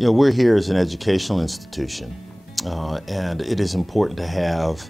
You know, we're here as an educational institution, uh, and it is important to have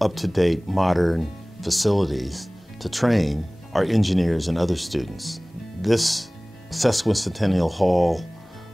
up-to-date modern facilities to train our engineers and other students. This sesquicentennial hall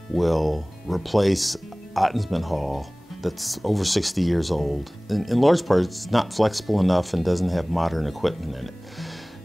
will replace Ottensman Hall that's over 60 years old. In, in, large part, it's not flexible enough and doesn't have modern equipment in it.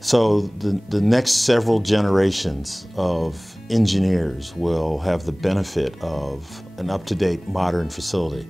So the, the next several generations of engineers will have the benefit of an up-to-date modern facility.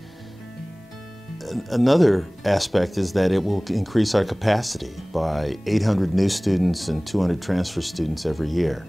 Another aspect is that it will increase our capacity by 800 new students and 200 transfer students every year.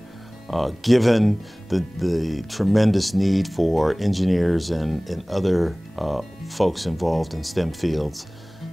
Uh, given the, the tremendous need for engineers and, and other uh, folks involved in STEM fields,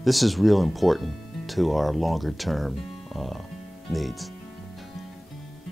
this is real important to our longer term uh, needs.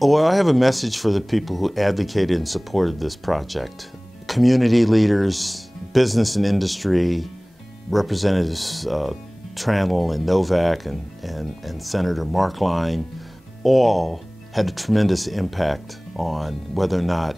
Well, I have a message for the people who advocated and supported this project. Community leaders, business and industry, Representatives uh, Tranel and Novak and, and, and Senator Marklein all had a tremendous impact on whether or not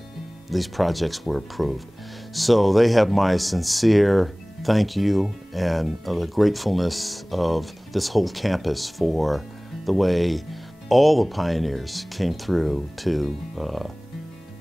these projects were approved. So they have my sincere thank you and the gratefulness of this whole campus for the way all the pioneers came through to uh,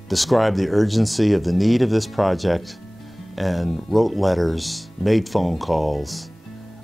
describe the urgency of the need of this project and wrote letters, made phone calls,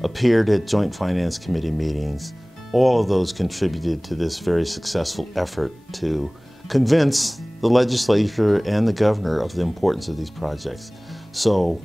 appeared at Joint Finance Committee meetings. All of those contributed to this very successful effort to convince the legislature and the governor of the importance of these projects. So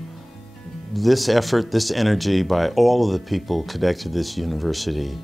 this effort, this energy by all of the people connected to this university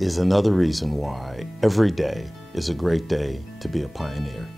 is another reason why every day is a great day to be a pioneer.